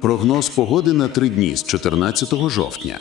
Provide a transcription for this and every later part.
Прогноз погоди на три дні з 14 жовтня.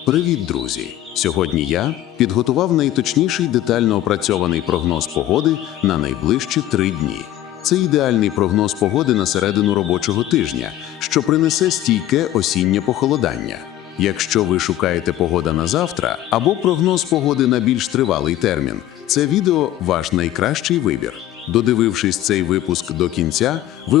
Привіт, друзі! Сьогодні я підготував найточніший детально опрацьований прогноз погоди на найближчі три дні. Це ідеальний прогноз погоди на середину робочого тижня, що принесе стійке осіннє похолодання. Якщо ви шукаєте погода на завтра або прогноз погоди на більш тривалий термін, це відео ваш найкращий вибір. Додивившись цей випуск до кінця, ви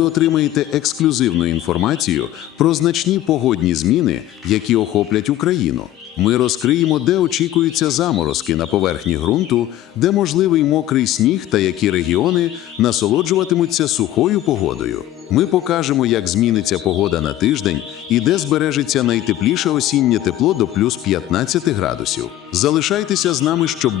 отримаєте ексклюзивну інформацію про значні погодні зміни, які охоплять Україну. Ми розкриємо, де очікуються заморозки на поверхні ґрунту, де можливий мокрий сніг та які регіони насолоджуватимуться сухою погодою. Ми покажемо, як зміниться погода на тиждень і де збережеться найтепліше осіннє тепло до плюс 15 градусів. Залишайтеся з нами, щоб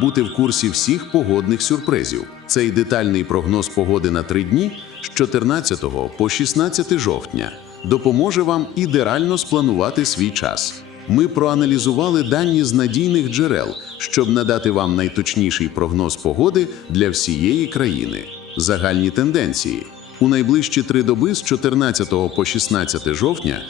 бути в курсі всіх погодних сюрпризів. Цей детальний прогноз погоди на три дні з 14 по 16 жовтня допоможе вам ідеально спланувати свій час. Ми проаналізували дані з надійних джерел, щоб надати вам найточніший прогноз погоди для всієї країни. Загальні тенденції. У найближчі три доби з 14 по 16 жовтня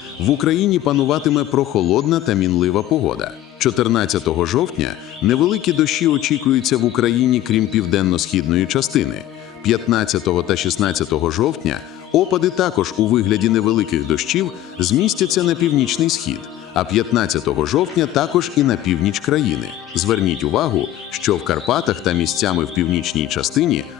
в Україні пануватиме прохолодна та мінлива погода. 14 жовтня невеликі дощі очікуються в Україні, крім південно-східної частини. 15 та 16 жовтня опади також у вигляді невеликих дощів змістяться на північний схід, а 15 жовтня також і на північ країни. Зверніть увагу, що в Карпатах та місцями в північній частині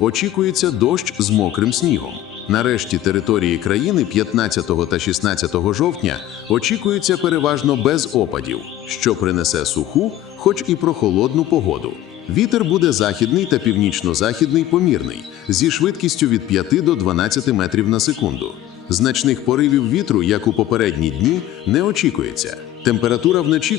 очікується дощ з мокрим снігом. Нарешті території країни 15 та 16 жовтня очікується переважно без опадів, що принесе суху, хоч і прохолодну погоду. Вітер буде західний та північно-західний помірний зі швидкістю від 5 до 12 метрів на секунду. Значних поривів вітру, як у попередні дні, не очікується. Температура вночі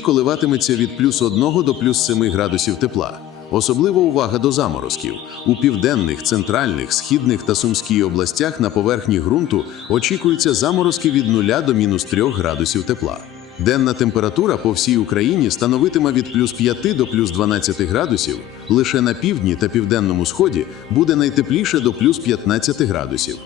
коливатиметься від плюс 1 до плюс 7 градусів тепла. Особлива увага до заморозків. У південних, центральних, східних та сумській областях на поверхні ґрунту очікуються заморозки від 0 до мінус 3 градусів тепла. Денна температура по всій Україні становитиме від плюс 5 до плюс 12 градусів. Лише на півдні та південному сході буде найтепліше до плюс 15 градусів.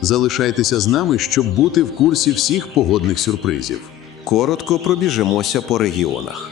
Залишайтеся з нами, щоб бути в курсі всіх погодних сюрпризів. Коротко пробіжимося по регіонах.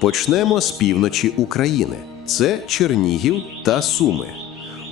Почнемо з півночі України. Це Чернігів та Суми.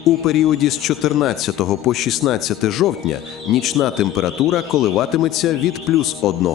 У періоді з 14 по 16 жовтня нічна температура коливатиметься від плюс 1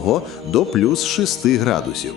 до плюс 6 градусів.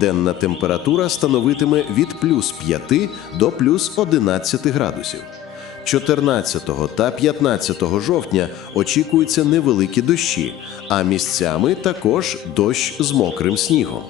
Денна температура становитиме від плюс 5 до плюс 11 градусів. 14 та 15 жовтня очікуються невеликі дощі, а місцями також дощ з мокрим снігом.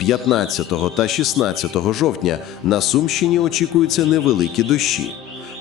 15 та 16 жовтня на Сумщині очікуються невеликі дощі.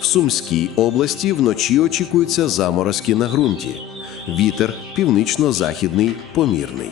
В Сумській області вночі очікуються заморозки на ґрунті. Вітер північно-західний помірний.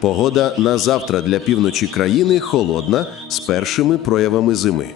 Погода на завтра для півночі країни холодна з першими проявами зими.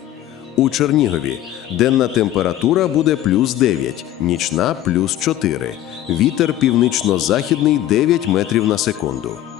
У Чернігові денна температура буде плюс 9, нічна плюс 4. Вітер північно-західний 9 метрів на секунду.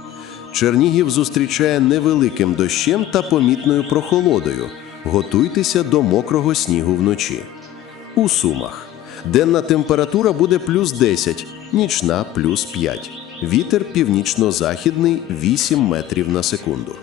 Чернігів зустрічає невеликим дощем та помітною прохолодою. Готуйтеся до мокрого снігу вночі. У Сумах денна температура буде плюс 10, нічна плюс 5. Вітер північно-західний 8 метрів на секунду.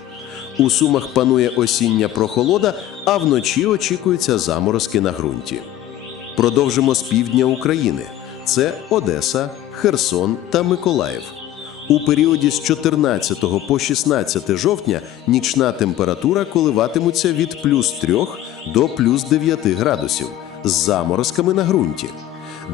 У Сумах панує осіння прохолода, а вночі очікуються заморозки на ґрунті. Продовжимо з півдня України. Це Одеса, Херсон та Миколаїв. У періоді з 14 по 16 жовтня нічна температура коливатиметься від плюс 3 до плюс 9 градусів з заморозками на ґрунті.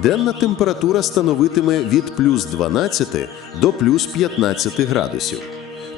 Денна температура становитиме від плюс 12 до плюс 15 градусів.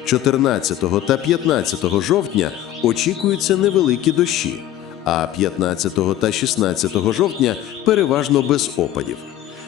14 та 15 жовтня очікуються невеликі дощі, а 15 та 16 жовтня переважно без опадів.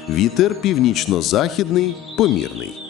Вітер північно-західний помірний.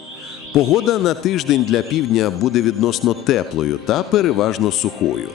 Погода на тиждень для півдня буде відносно теплою та переважно сухою.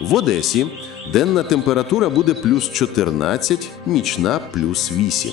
В Одесі денна температура буде плюс 14, нічна плюс 8.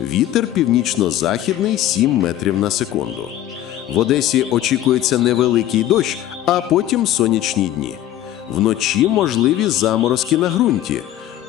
Вітер північно-західний 7 метрів на секунду. В Одесі очікується невеликий дощ, а потім сонячні дні. Вночі можливі заморозки на ґрунті.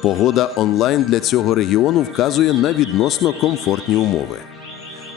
Погода онлайн для цього регіону вказує на відносно комфортні умови.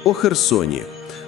У Херсоні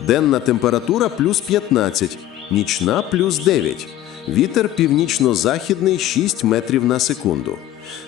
Денна температура плюс 15, нічна плюс 9. Вітер північно-західний 6 метрів на секунду.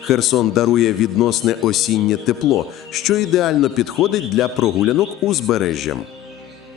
Херсон дарує відносне осіннє тепло, що ідеально підходить для прогулянок узбережжям.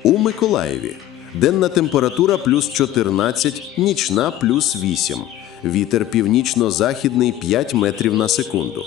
У Миколаєві денна температура плюс 14, нічна плюс 8. Вітер північно-західний 5 метрів на секунду.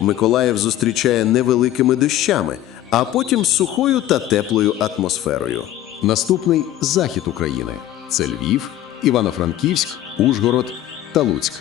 Миколаїв зустрічає невеликими дощами, а потім сухою та теплою атмосферою. Наступний захід України це Львів, Івано-Франківськ, Ужгород та Луцьк.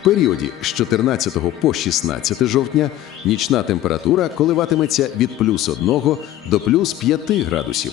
В періоді з 14 по 16 жовтня нічна температура коливатиметься від плюс 1 до плюс 5 градусів,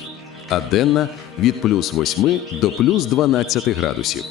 а денна від плюс 8 до плюс 12 градусів.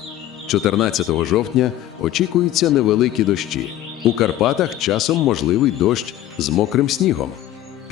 14 жовтня очікуються невеликі дощі. У Карпатах часом можливий дощ з мокрим снігом.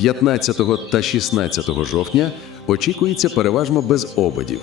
15 та 16 жовтня очікується переважно без обадів.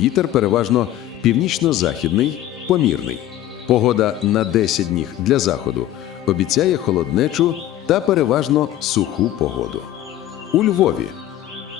Вітер переважно північно-західний, помірний. Погода на 10 днів для заходу обіцяє холоднечу та переважно суху погоду. У Львові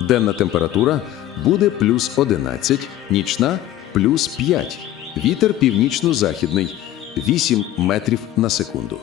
денна температура буде плюс 11, нічна плюс 5. Вітер північно-західний 8 метрів на секунду.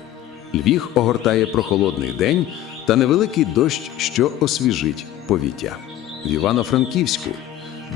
Львів огортає прохолодний день та невеликий дощ, що освіжить повітря. В Івано-Франківську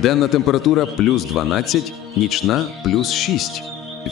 денна температура плюс 12, нічна плюс 6.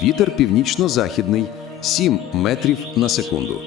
Вітер північно-західний 7 метрів на секунду.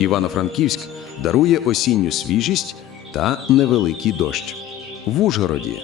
Івано-Франківськ дарує осінню свіжість та невеликий дощ. В Ужгороді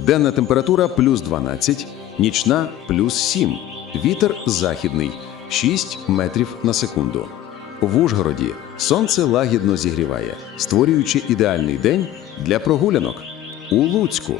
денна температура плюс 12, нічна плюс 7. Вітер західний 6 метрів на секунду. В Ужгороді сонце лагідно зігріває, створюючи ідеальний день для прогулянок. У Луцьку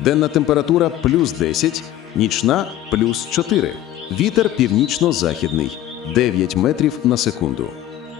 денна температура плюс 10, нічна плюс 4. Вітер північно-західний 9 метрів на секунду.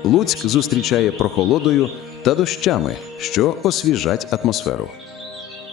Луцьк зустрічає прохолодою та дощами, що освіжать атмосферу.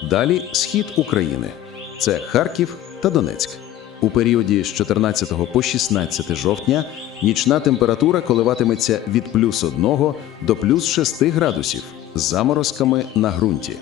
Далі схід України це Харків та Донецьк. У періоді з 14 по 16 жовтня нічна температура коливатиметься від плюс 1 до плюс 6 градусів з заморозками на ґрунті.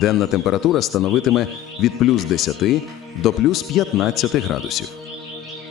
Денна температура становитиме від плюс 10 до плюс 15 градусів.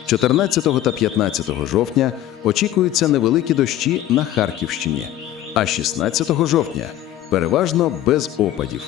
14 та 15 жовтня очікуються невеликі дощі на Харківщині, а 16 жовтня переважно без опадів.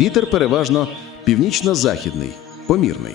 Вітер переважно північно-західний, помірний.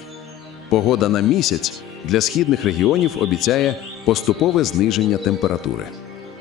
Погода на місяць для східних регіонів обіцяє поступове зниження температури.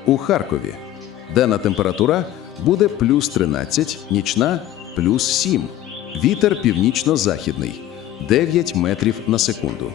У Харкові денна температура буде плюс 13, нічна плюс 7. Вітер північно-західний 9 метрів на секунду.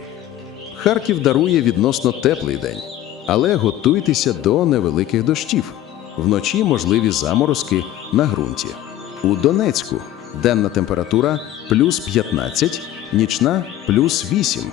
Харків дарує відносно теплий день, але готуйтеся до невеликих дощів. Вночі можливі заморозки на ґрунті. У Донецьку денна температура плюс 15, нічна плюс 8.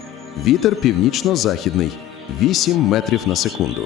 Вітер північно-західний 8 метрів на секунду.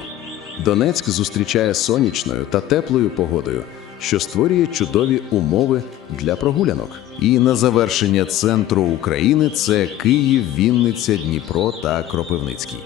Донецьк зустрічає сонячною та теплою погодою, що створює чудові умови для прогулянок. І на завершення центру України це Київ, Вінниця, Дніпро та Кропивницький.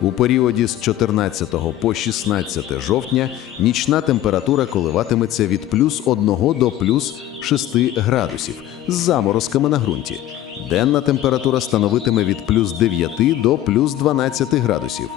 У періоді з 14 по 16 жовтня нічна температура коливатиметься від плюс 1 до плюс 6 градусів з заморозками на ґрунті. Денна температура становитиме від плюс 9 до плюс 12 градусів.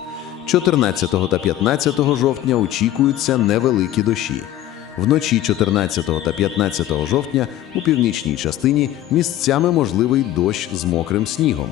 14 та 15 жовтня очікуються невеликі дощі. Вночі 14 та 15 жовтня у північній частині місцями можливий дощ з мокрим снігом.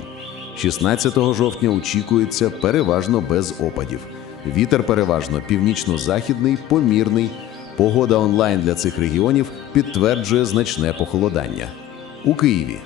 16 жовтня очікується переважно без опадів. Вітер переважно північно-західний, помірний. Погода онлайн для цих регіонів підтверджує значне похолодання. У Києві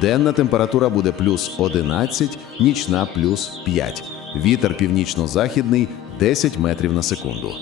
денна температура буде плюс 11, нічна плюс 5. Вітер північно-західний 10 метрів на секунду.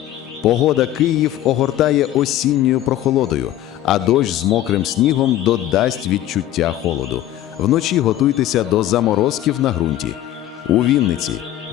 Погода Київ огортає осінньою прохолодою, а дощ з мокрим снігом додасть відчуття холоду. Вночі готуйтеся до заморозків на ґрунті. У Вінниці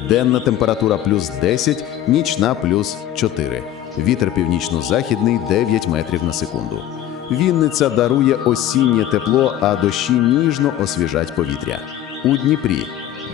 денна температура плюс 10, нічна плюс 4. Вітер північно-західний 9 метрів на секунду. Вінниця дарує осіннє тепло, а дощі ніжно освіжать повітря. У Дніпрі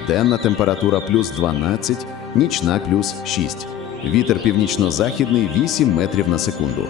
денна температура плюс 12, нічна плюс 6. Вітер північно-західний 8 метрів на секунду.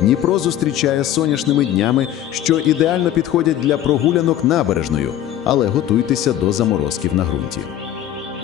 Дніпро зустрічає сонячними днями, що ідеально підходять для прогулянок набережною, але готуйтеся до заморозків на ґрунті.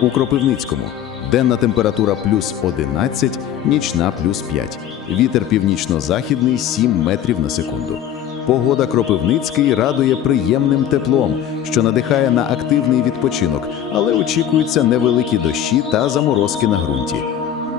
У Кропивницькому денна температура плюс 11, нічна плюс 5. Вітер північно-західний 7 метрів на секунду. Погода Кропивницький радує приємним теплом, що надихає на активний відпочинок, але очікуються невеликі дощі та заморозки на ґрунті.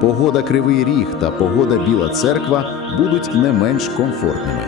Погода Кривий Ріг та погода Біла Церква будуть не менш комфортними.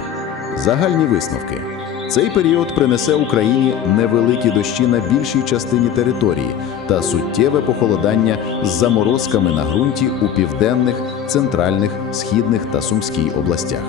Загальні висновки. Цей період принесе Україні невеликі дощі на більшій частині території та суттєве похолодання з заморозками на ґрунті у південних, центральних, східних та сумській областях.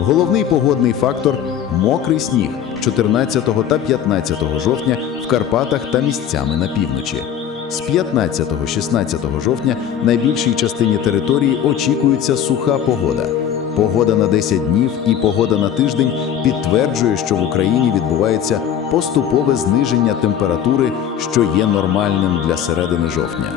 Головний погодний фактор мокрий сніг 14 та 15 жовтня в Карпатах та місцями на півночі. З 15-16 жовтня на більшій частині території очікується суха погода. Погода на 10 днів і погода на тиждень підтверджує, що в Україні відбувається поступове зниження температури, що є нормальним для середини жовтня.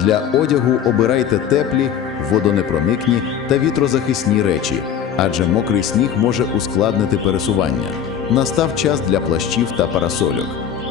Для одягу обирайте теплі, водонепроникні та вітрозахисні речі, адже мокрий сніг може ускладнити пересування. Настав час для плащів та парасольок.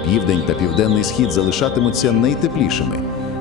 Південь та південний схід залишатимуться найтеплішими.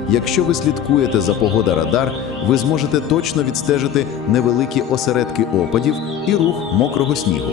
Якщо ви слідкуєте за погода радар, ви зможете точно відстежити невеликі осередки опадів і рух мокрого снігу.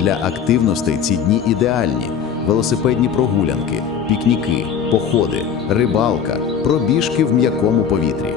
Для активностей ці дні ідеальні: велосипедні прогулянки, пікніки, походи, рибалка, пробіжки в м'якому повітрі.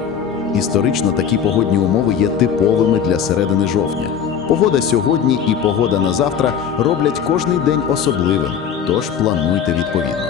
Історично такі погодні умови є типовими для середини жовтня. Погода сьогодні і погода на завтра роблять кожний день особливим, тож плануйте відповідно.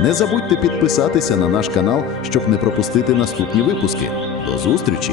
Не забудьте підписатися на наш канал, щоб не пропустити наступні випуски. До зустрічі!